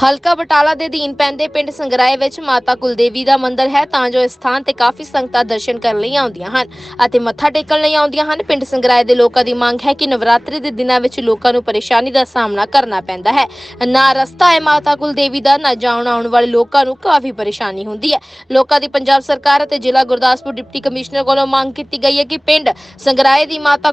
ਹਲਕਾ ਬਟਾਲਾ ਦੇ ਅਧੀਨ ਪੈਂਦੇ ਪਿੰਡ ਸੰਗਰਾਏ ਵਿੱਚ ਮਾਤਾ ਕੁਲਦੇਵੀ ਦਾ ਮੰਦਿਰ ਹੈ, ਤਾਂ ਜੋ ਇਸ ਸਥਾਨ ਤੇ ਕਾਫੀ ਸੰਗਤਾਂ ਦਰਸ਼ਨ ਕਰਨ ਲਈ ਆਉਂਦੀਆਂ ਹਨ ਅਤੇ ਮੱਥਾ ਟੇਕਣ ਲਈ ਆਉਂਦੀਆਂ ਹਨ। ਪਿੰਡ ਸੰਗਰਾਏ ਦੇ ਲੋਕਾਂ ਦੀ ਮੰਗ ਹੈ ਕਿ ਨਵਰਾਤਰੀ ਦੇ ਦਿਨਾਂ ਵਿੱਚ ਲੋਕਾਂ ਨੂੰ ਪਰੇਸ਼ਾਨੀ ਦਾ ਸਾਹਮਣਾ ਕਰਨਾ ਪੈਂਦਾ ਹੈ। ਨਾ ਰਸਤਾ ਹੈ ਮਾਤਾ ਕੁਲਦੇਵੀ ਦਾ, ਨਾ ਜਾਣ ਆਉਣ ਵਾਲੇ ਲੋਕਾਂ ਨੂੰ ਕਾਫੀ ਪਰੇਸ਼ਾਨੀ ਹੁੰਦੀ ਹੈ। ਲੋਕਾਂ ਦੀ ਪੰਜਾਬ ਸਰਕਾਰ ਅਤੇ ਜ਼ਿਲ੍ਹਾ ਗੁਰਦਾਸਪੁਰ ਡਿਪਟੀ ਕਮਿਸ਼ਨਰ ਕੋਲੋਂ ਮੰਗ ਕੀਤੀ ਗਈ ਹੈ ਕਿ ਪਿੰਡ ਸੰਗਰਾਏ ਦੀ ਮਾਤਾ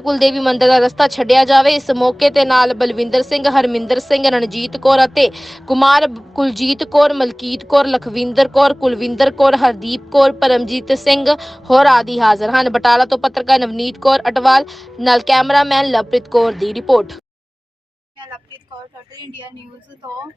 ਕੁਲਦੇਵੀ ਮੰਦਿਰ ਦਾ ਰਸਤਾ ਛੱਡਿਆ ਜਾਵੇ। ਇਸ ਮੌਕੇ ਤੇ ਨਾਲ ਬਲਵਿੰਦਰ ਸਿੰਘ, ਹਰਮਿੰਦਰ ਸਿੰਘ, ਰਣਜੀਤ ਕੌਰ ਅਤੇ ਕੁਮਾਰ ਕੁਲਜੀਤ ਕੌਰ, ਮਲਕੀਤ ਕੌਰ, ਲਖਵਿੰਦਰ ਕੌਰ, ਕੁਲਵਿੰਦਰ ਕੌਰ, ਹਰਦੀਪ ਕੌਰ, ਪਰਮਜੀਤ ਸਿੰਘ ਹੋਰ ਆਦਿ ਹਾਜ਼ਰ ਹਨ। ਬਟਾਲਾ ਤੋਂ ਪੱਤਰਕਾਰ ਨਵਨੀਤ ਕੌਰ ਅਟਵਾਲ, ਨਾਲ ਕੈਮਰਾਮੈਨ ਲਵਪ੍ਰੀਤ ਕੌਰ ਦੀ ਰਿਪੋਰਟ। ਮੈਂ Lovepreet Kaur total India news ਤੋਂ।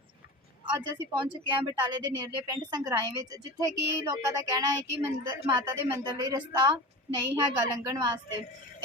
ਅੱਜ ਅਸੀਂ ਪਹੁੰਚ ਚੁੱਕੇ ਹਾਂ ਬਟਾਲੇ ਦੇ ਨੇੜਲੇ ਪਿੰਡ ਸੰਗਰਾਏ ਵਿੱਚ, ਜਿੱਥੇ ਕਿ ਲੋਕਾਂ ਦਾ ਕਹਿਣਾ ਹੈ ਕਿ ਮੰਦਰ, ਮਾਤਾ ਦੇ ਮੰਦਰ ਲਈ ਰਸਤਾ ਨਹੀਂ ਹੈਗਾ ਲੰਘਣ ਵਾਸਤੇ।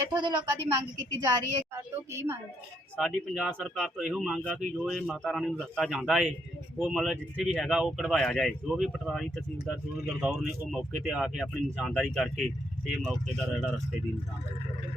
ਇੱਥੋਂ ਦੇ ਲੋਕਾਂ ਦੀ ਮੰਗ ਕੀਤੀ ਜਾ ਰਹੀ ਹੈ ਤੋਂ ਕੀ ਮੰਗ? ਸਾਡੀ ਪੰਜਾਬ ਸਰਕਾਰ ਤੋਂ ਇਹੋ ਮੰਗ ਆ ਕਿ ਜੋ ਇਹ ਮਾਤਾ ਰਾਣੀ ਨੂੰ ਰਸਤਾ ਜਾਂਦਾ ਏ, ਉਹ ਮਤਲਬ ਜਿੱਥੇ ਵੀ ਹੈਗਾ ਉਹ ਕਢਵਾਇਆ ਜਾਏ। ਜੋ ਵੀ ਪਟਵਾਰੀ, ਤਹਿਸੀਲਦਾਰ, ਜੋ ਵੀ ਨੇ ਉਹ ਮੌਕੇ ਤੇ ਆ ਕੇ ਆਪਣੀ ਨਿਸ਼ਾਨਦਾਰੀ ਕਰਕੇ ਤੇ ਮੌਕੇ ਦਾ ਜਿਹੜਾ ਰਸਤੇ ਦੀ ਨਿਸ਼ਾਨਦਾਰੀ ਕਰਵਾਏ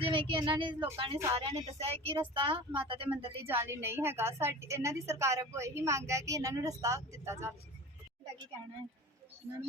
ਜਿਵੇਂ ਕਿ ਇਹਨਾਂ ਨੇ ਲੋਕਾਂ ਨੇ ਸਾਰਿਆਂ ਨੇ ਦੱਸਿਆ ਹੈ ਕਿ ਰਸਤਾ ਮਾਤਾ ਦੇ ਮੰਦਰ ਲਈ ਜਾਣ ਲਈ ਨਹੀਂ ਹੈਗਾ। ਸਾਡੀ ਇਹਨਾਂ ਦੀ ਸਰਕਾਰ ਅੱਗੋਂ ਇਹੀ ਮੰਗ ਹੈ ਕਿ ਇਹਨਾਂ ਨੂੰ ਰਸਤਾ ਦਿੱਤਾ ਜਾਵੇ। ਤੁਹਾਡਾ ਕੀ ਕਹਿਣਾ ਹੈ?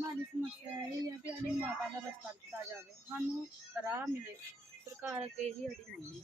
ਸਾਡੀ ਸਮੱਸਿਆ ਇਹ ਹੈ ਕਿ ਸਾਡੀ ਮਾਤਾ ਦਾ ਰਸਤਾ ਦਿੱਤਾ ਜਾਵੇ। ਸਾਨੂੰ ਰਾਹ ਮਿਲੇ। ਸਰਕਾਰ ਅੱਗੇ ਹੀ ਸਾਡੀ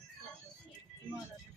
ਮੰਗ ਹੈ। ਦੀ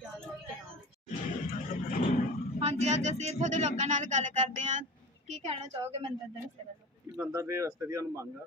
ਹਾਂਜੀ ਅੱਜ ਅਸੀਂ ਇੱਥੋਂ ਦੇ ਲੋਕਾਂ ਨਾਲ ਗੱਲ ਕਰਦੇ ਹਾਂ। ਕੀ ਕਹਿਣਾ ਚਾਹੋਗੇ ਮੰਦਰ ਦੇ ਰਸਤੇ ਬਾਰੇ ਮੰਦਰ ਦੇ ਰਸਤੇ ਦੀ ਸਾਨੂੰ ਮੰਗ ਆ।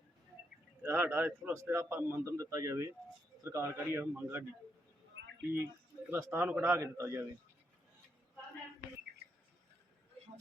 ਤੇ ਸਾਡਾ ਇੱਥੋਂ ਰਸਤੇ ਦਾ ਆਪਾਂ ਮੰਦਰ ਨੂੰ ਦਿੱਤਾ ਜਾਵੇ। ਸਰਕਾਰ ਕਰੀ ਇਹ ਮੰਗ ਸਾਡੀ ਕਿ ਰਸਤਾ ਨੂੰ ਕਢਾ ਕੇ ਦਿੱਤਾ ਜਾਵੇ।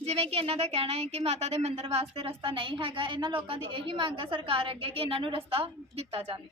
ਜਿਵੇਂ ਕਿ ਇਹਨਾਂ ਦਾ ਕਹਿਣਾ ਹੈ ਕਿ ਮਾਤਾ ਦੇ ਮੰਦਿਰ ਵਾਸਤੇ ਰਸਤਾ ਨਹੀਂ ਹੈਗਾ, ਇਹਨਾਂ ਲੋਕਾਂ ਦੀ ਇਹੀ ਮੰਗ ਹੈ ਸਰਕਾਰ ਅੱਗੇ ਕਿ ਇਹਨਾਂ ਨੂੰ ਰਸਤਾ ਦਿੱਤਾ ਜਾਵੇ।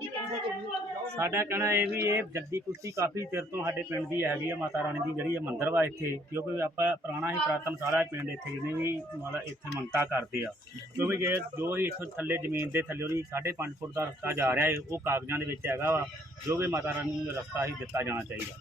ਸਾਡਾ ਕਹਿਣਾ ਇਹ ਵੀ ਇਹ ਜੱਦੀ ਕੁਸ਼ਤੀ ਕਾਫੀ ਚਿਰ ਤੋਂ ਸਾਡੇ ਪਿੰਡ ਦੀ ਹੈਗੀ ਆ ਮਾਤਾ ਰਾਣੀ ਦੀ ਜਿਹੜੀ ਇਹ ਮੰਦਿਰ ਵਾ ਇੱਥੇ ਕਿਉਂਕਿ ਆਪਾਂ ਪੁਰਾਣਾ ਹੀ ਪ੍ਰਾਤਨ ਸਾਰਾ ਪਿੰਡ ਇੱਥੇ ਜਿਹਨੇ ਵੀ ਮਤਲਬ ਇੱਥੇ ਮੰਗਤਾ ਕਰਦੇ ਆ। ਕਿਉਂਕਿ ਜੇ ਜੋ ਹੀ ਇੱਥੋਂ ਥੱਲੇ ਜ਼ਮੀਨ ਦੇ ਥੱਲੇ ਉਹਦੀ 5.5 ਫੁੱਟ ਦਾ ਰਸਤਾ ਜਾ ਰਿਹਾ ਹੈ ਉਹ ਕਾਗਜ਼ਾਂ ਦੇ ਵਿੱਚ ਹੈਗਾ ਵਾ ਜੋ ਕਿ ਮਾਤਾ ਰਾਣੀ ਨੂੰ ਰਸਤਾ ਹੀ ਦਿੱਤਾ ਜਾਣਾ ਚਾਹੀਦਾ।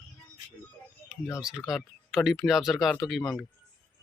ਪੰਜਾਬ ਸਰਕਾਰ ਤੁਹਾਡੀ ਪੰਜਾਬ ਸਰਕਾਰ ਤੋਂ ਕੀ ਮੰਗ?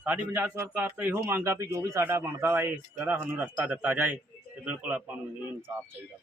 ਸਾਡੀ ਪੰਜਾਬ ਸਰਕਾਰ ਤੋਂ ਇਹੋ ਮੰਗ ਆ ਵੀ ਜੋ ਵੀ ਸਾਡਾ ਬਣਦਾ ਵਾ ਇਹ ਜਿਹੜਾ ਸਾਨੂੰ ਰਸਤਾ ਦਿੱਤਾ ਜਾਏ ਤੇ ਬਿਲਕੁਲ ਆਪਾਂ ਨੂੰ ਇਹ ਇਨਸਾਫ ਚਾਹੀਦਾ।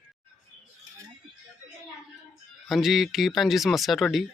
ਹਾਂਜੀ, ਕੀ ਭੈਣ ਜੀ ਸਮੱਸਿਆ ਤੁਹਾਡੀ?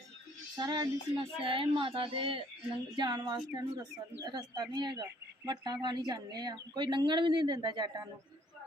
ਸਰ, ਸਾਡੀ ਸਮੱਸਿਆ ਹੈ ਮਾਤਾ ਦੇ ਲੰਘ- ਜਾਣ ਵਾਸਤੇ ਨੂੰ ਰਸਤਾ ਰਸਤਾ ਨਹੀਂ ਹੈਗਾ। ਵੱਟਾਂ ਥਾਣੀ ਜਾਂਦੇ ਆ। ਕੋਈ ਲੰਘਣ ਵੀ ਨਹੀਂ ਦਿੰਦਾ ਜੱਟਾਂ ਨੂੰ।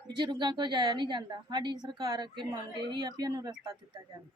ਬਜ਼ੁਰਗਾਂ ਕੋਲ ਜਾਇਆ ਨਹੀਂ ਜਾਂਦਾ। ਸਾਡੀ ਸਰਕਾਰ ਅੱਗੇ ਮੰਗ ਇਹੀ ਆ ਵੀ ਸਾਨੂੰ ਰਸਤਾ ਦਿੱਤਾ ਜਾਵੇ।